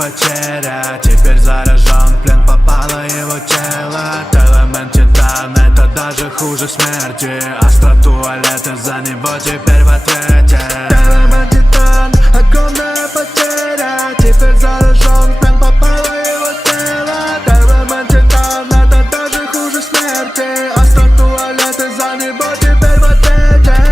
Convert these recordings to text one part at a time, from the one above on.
Потеря. Теперь заражен в плен Попало его тело. Элемент титан Это даже хуже смерти. Астра туалета За него теперь в ответе. Элемент титан Огромная потеря. Теперь заражен в плен Попало его тело. Элемент титан Это даже хуже смерти. Астра туалета За него теперь в ответе.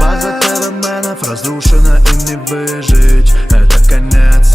База телеменов разрушена, им не выжить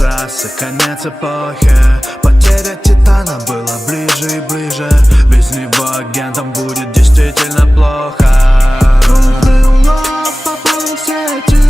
расы, конец эпохи Потеря Титана была ближе и ближе. Без него агентам будет действительно плохо. Крупный улов попал в сети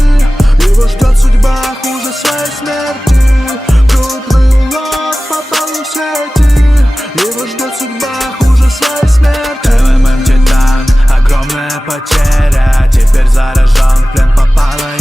Его ждет судьба хуже своей смерти. Крупный улов попал в сети Его ждет судьба хуже своей смерти. ЛММ Титан, огромная потеря. Теперь заражен в плен, попало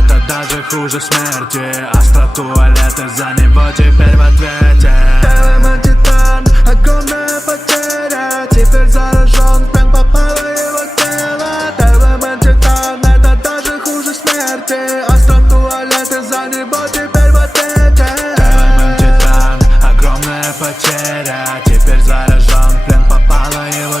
хуже смерти Астра туалеты, за него теперь в ответе. ТЛМН Титан, огромная потеря. Теперь заражен плен, попало его тело ТЛМН Титан, это даже хуже смерти Астра туалеты, за него теперь в ответе. ТЛМН Титан, огромная потеря. Теперь заражен плен, попало его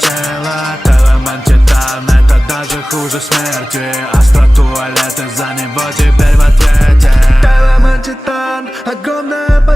тело Телемент Титан, это даже хуже смерти Астра туалеты, за него теперь в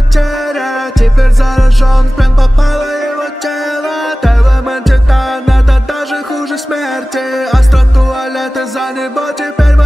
потеря Теперь заражен в плен, попало его тело Телемент Титан, это даже хуже смерти. Астра туалеты, за него теперь